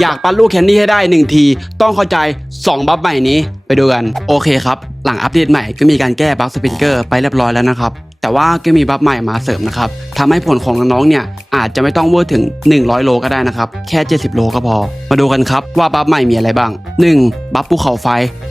อยากปั้นลูกแคนดี้ให้ได้ 1 ที ต้องเข้าใจ 2 บัฟใหม่นี้ไปดูกัน โอเคครับ หลังอัปเดตใหม่ก็มีการแก้บัฟสปินเกอร์ไปเรียบร้อยแล้วนะครับ แต่ว่าก็มีบัฟใหม่มาเสริมนะครับทำให้ผลของน้องๆเนี่ยอาจจะไม่ต้องเวอร์ถึง 100 โลก็ได้นะครับ แค่ 70 โลก็พอ มาดูกันครับว่าบัฟใหม่มีอะไรบ้าง 1. บัฟภูเขาไฟ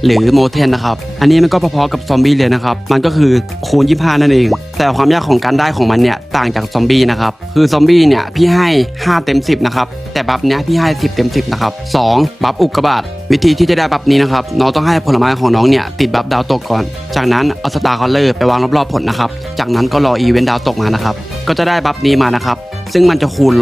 หรือโมเทนนะครับ อันนี้มันก็พอๆกับซอมบี้เลยนะครับ มันก็คือคูณ 25 นั่นเอง แต่ความยากของการได้ของมันเนี่ยต่างจากซอมบี้นะครับ คือซอมบี้เนี่ยพี่ให้ 5 เต็ม 10 นะครับ แต่บัฟเนี้ยพี่ให้ 10 เต็ม 10 นะครับ 2. บัฟอุกกาบาตวิธีที่จะได้บัฟนี้นะครับน้องต้องให้ผลไม้ของน้องเนี่ยติดบัฟดาวตกก่อน จากนั้นเอาสตาร์คอลเลอร์ไปวางรอบๆผลนะครับ จากนั้นก็รออีเวนต์ดาวตกมานะครับก็จะได้บัฟนี้มานะครับ ซึ่งมันจะคูณ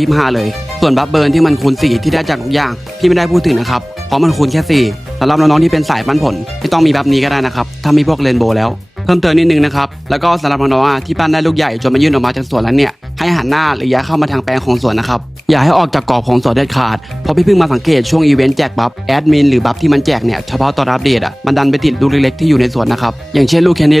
125 เลย ส่วนบัฟเบิร์นที่มันคูณ 4 ที่ได้จากทุกอย่างพี่ไม่ได้พูดถึงนะครับ เพราะมันคูณแค่4สำหรับน้องๆที่เป็นสายปั้นผล ที่ต้องมีบัฟนี้ก็ได้นะครับ ถ้ามีพวกเรนโบว์แล้ว เพิ่มเติมนิดนึงนะครับ แล้วก็สำหรับน้องๆที่ปั้นได้ลูกใหญ่จนมายื่นออกมาจากสวนแล้วเนี่ยให้หันหน้าหรือย้ายเข้ามาทางแปลงของสวนนะครับอย่าให้ออกจากกรอบของสวนเด็ดขาดเพราะพี่เพิ่งมาสังเกตช่วงอีเวนต์แจกบัฟแอดมินหรือบัฟที่มันแจกเนี่ยเฉพาะตอนอัปเดตอะมันดันไปติดลูกเล็กๆที่อยู่ในสวนนะครับอย่างเช่นลูกแคนดี้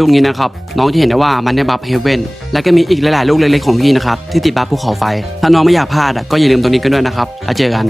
ลูกนี้นะครับน้องจะเห็นได้ว่ามันได้บัฟเฮเว่นและก็มีอีกหลายๆลูกเล็กๆของพี่นะครับที่ติดบัฟภูเขาไฟ ถ้าน้องไม่อยากพลาดอะก็อย่าลืมตรงนี้กันด้วยนะครับแล้วเจอกัน